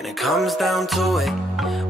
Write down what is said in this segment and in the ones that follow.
When it comes down to it,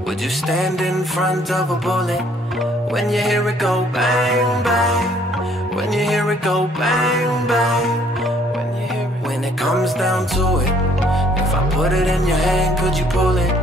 would you stand in front of a bullet? When you hear it go bang, bang. When you hear it go bang, bang. When you hear it, when it comes down to it, if I put it in your hand, could you pull it?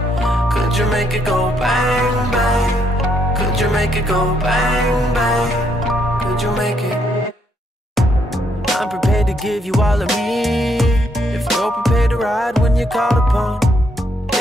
Could you make it go bang, bang? Could you make it go bang, bang? Could you make it? I'm prepared to give you all of me If you're prepared to ride when you're called upon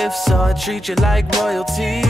If so, I treat you like royalty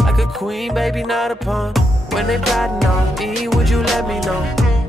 Like a queen, baby, not a pawn When they plotting on me, would you let me know?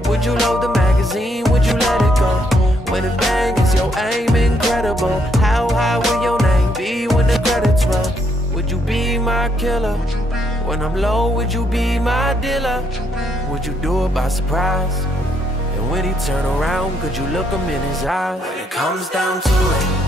Would you load the magazine, would you let it go? When it bang, is your aim incredible? How high will your name be when the credits roll? Would you be my killer? When I'm low, would you be my dealer? Would you do it by surprise? And when he turn around, could you look him in his eyes? When it comes down to it,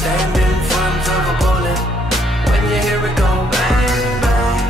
stand in front of a bullet? When you hear it go bang, bang.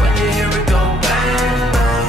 When you hear it go bang, bang.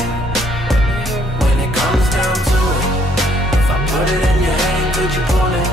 When it comes down to it, if I put it in your hand, could you pull it?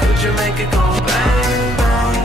Could you make it go bang, bang?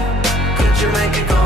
Could you make it go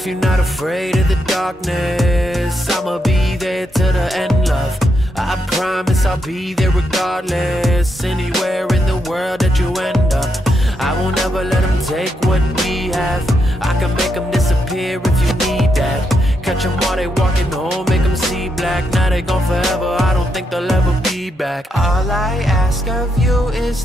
If you're not afraid of the darkness, I'ma be there to the end, love. I promise I'll be there regardless. Anywhere in the world that you end up, I won't ever let them take what we have. I can make them disappear if you need that. Catch them while they walking home, make them see black. Now they gone forever, I don't think they'll ever be back. All I ask of you is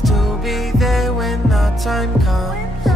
to be there when the time comes.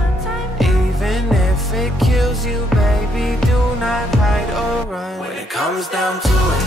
If it kills you, baby, do not hide or run. When it comes down to it,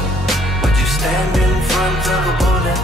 would you stand in front of a bullet?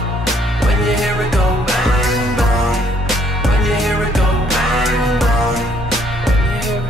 When you hear it go bang, bang. When you hear it go bang, bang.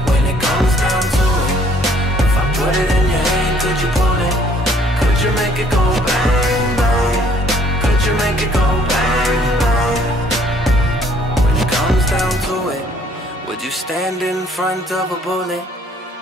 When it comes down to it, if I put it in your hand, could you pull it? Could you make it go bang? You stand in front of a bullet?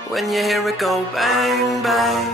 When you hear it go bang, bang.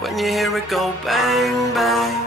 When you hear it go bang, bang.